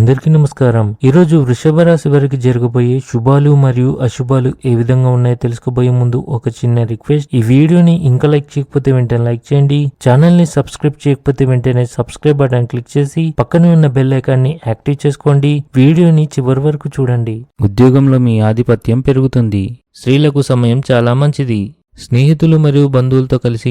అందరికీ నమస్కారం. ఈరోజు వృషభ రాశి వారికి జరగబోయే శుభాలు మరియు అశుభాలు ఏ విధంగా ఉన్నాయో తెలుసుకోబోయే ముందు ఒక చిన్న రిక్వెస్ట్. ఈ వీడియోని ఇంకా లైక్ చేయకపోతే వెంటనే లైక్ చేయండి. ఛానల్ని సబ్స్క్రైబ్ చేయకపోతే వెంటనే సబ్స్క్రైబ్ బటన్ క్లిక్ చేసి పక్కనే ఉన్న బెల్ ఐకాన్ని యాక్టివ్ చేసుకోండి. వీడియోని చివరి వరకు చూడండి. ఉద్యోగంలో మీ ఆధిపత్యం పెరుగుతుంది. స్త్రీలకు సమయం చాలా మంచిది. స్నేహితులు మరియు బంధువులతో కలిసి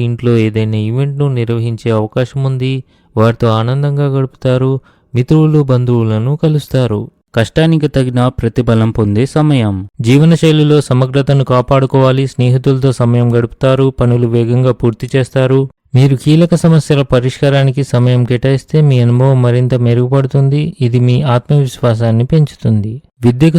ఇంట్లో ఏదైనా ఈవెంట్ను నిర్వహించే అవకాశం ఉంది. వారితో ఆనందంగా గడుపుతారు. మిత్రులు బంధువులను కలుస్తారు. కష్టానికి తగిన ప్రతిఫలం పొందే సమయం. జీవనశైలిలో సమగ్రతను కాపాడుకోవాలి. స్నేహితులతో సమయం గడుపుతారు. పనులు వేగంగా పూర్తి చేస్తారు. మీరు కీలక సమస్యల పరిష్కారానికి సమయం కేటాయిస్తే మీ అనుభవం మరింత మెరుగుపడుతుంది. ఇది మీ ఆత్మవిశ్వాసాన్ని పెంచుతుంది. విద్యకు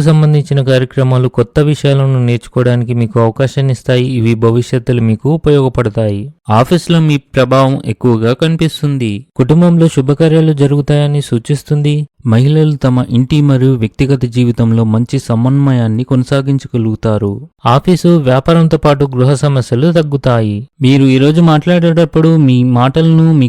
సంబంధించిన కార్యక్రమాలు కొత్త విషయాలను నేర్చుకోవడానికి మీకు అవకాశాన్ని ఇస్తాయి. ఇవి భవిష్యత్తులో మీకు ఉపయోగపడతాయి. ఆఫీస్లో మీ ప్రభావం ఎక్కువగా కనిపిస్తుంది. కుటుంబంలో శుభకార్యాలు జరుగుతాయని సూచిస్తుంది. మహిళలు తమ ఇంటి మరియు వ్యక్తిగత జీవితంలో మంచి సమన్వయాన్ని కొనసాగించగలుగుతారు. ఆఫీసు వ్యాపారంతో పాటు గృహ సమస్యలు తగ్గుతాయి. మీరు ఈరోజు మాట్లాడేటప్పుడు మీ మాటలను మీ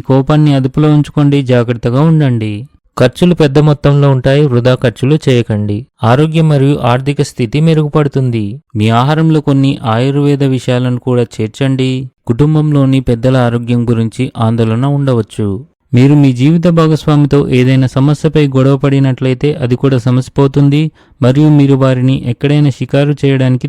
కోపాన్ని అదుపులో ఉంచుకోండి. జాగ్రత్తగా ఉండండి. ఖర్చులు పెద్ద మొత్తంలో ఉంటాయి వృధా ఖర్చులు చేయకండి. ఆరోగ్యం మరియు ఆర్థిక స్థితి మెరుగుపడుతుంది. మీ ఆహారంలో కొన్ని ఆయుర్వేద విషయాలను కూడా చేర్చండి. కుటుంబంలోని పెద్దల ఆరోగ్యం గురించి ఆందోళన ఉండవచ్చు. మీరు మీ జీవిత భాగస్వామితో ఏదైనా సమస్యపై గొడవ పడినట్లయితే అది కూడా సమసిపోతుంది మరియు మీరు వారిని ఎక్కడైనా షికారు చేయడానికి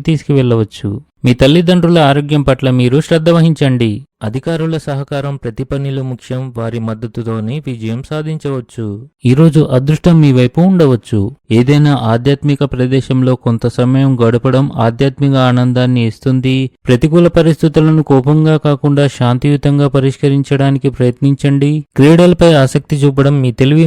తీసుకువెళ్ళవచ్చు. మీ తల్లిదండ్రుల ఆరోగ్యం పట్ల మీరు శ్రద్ధ వహించండి. అధికారుల సహకారం ప్రతి పనిలో ముఖ్యం వారి మద్దతుతోనే విజయం సాధించవచ్చు. ఈరోజు అదృష్టం మీ వైపు ఉండవచ్చు. ఏదైనా ఆధ్యాత్మిక ప్రదేశంలో కొంత సమయం గడపడం ఆధ్యాత్మిక ఆనందాన్ని ఇస్తుంది. ప్రతికూల పరిస్థితులను కోపంగా కాకుండా శాంతియుతంగా పరిష్కరించడానికి ప్రయత్నించండి. క్రీడలపై ఆసక్తి చూపడం మీ తెలివి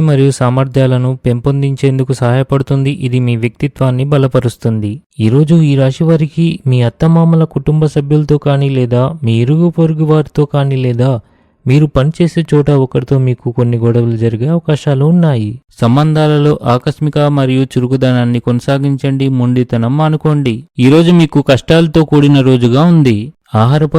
మరియు సామర్థ్యాలను పెంపొందించేందుకు సహాయపడుతుంది. ఇది మీ వ్యక్తిత్వాన్ని బలపరుస్తుంది. ఈరోజు ఈ రాశి వారికి మీ అత్తమామల కుటుంబ సభ్యులతో కానీ లేదా మీ ఇరుగు పొరుగు వారితో కానీ లేదా మీరు పనిచేసే చోట ఒకరితో మీకు కొన్ని గొడవలు జరిగే అవకాశాలు ఉన్నాయి. సంబంధాలలో ఆకస్మిక మరియు చురుకుదనాన్ని కొనసాగించండి మొండితనం అనుకోండి ఈరోజు మీకు కష్టాలతో కూడిన రోజుగా ఉంది. ఆహారపు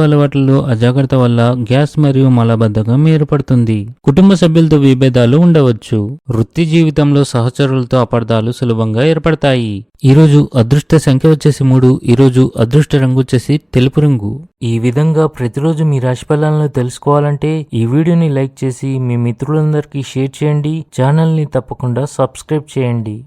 అలవాట్లలో అజాగ్రత్త వల్ల గ్యాస్ మరియు మలబద్ధకం ఏర్పడుతుంది. కుటుంబ సభ్యులతో విభేదాలు ఉండవచ్చు. వృత్తి జీవితంలో సహచరులతో అపార్థాలు సులభంగా ఏర్పడతాయి. ఈరోజు అదృష్ట సంఖ్య వచ్చేసి మూడు ఈరోజు అదృష్ట రంగు వచ్చేసి తెలుపు రంగు. ఈ విధంగా ప్రతిరోజు మీ రాశి ఫలాలను తెలుసుకోవాలంటే ఈ వీడియోని లైక్ చేసి మీ మిత్రులందరికీ షేర్ చేయండి. ఛానల్ని తప్పకుండా సబ్స్క్రైబ్ చేయండి.